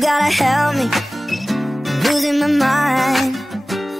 You gotta help me. Losing my mind.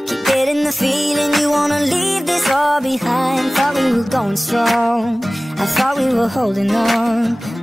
Keep getting the feeling you wanna leave this all behind. Thought we were going strong. I thought we were holding on. Uh.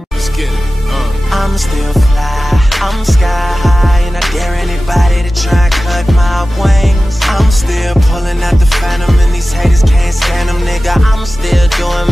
I'm still fly. I'm sky high, and I dare anybody to try and cut my wings. I'm still pulling out the phantom, and these haters can't stand them, nigga. I'm still doing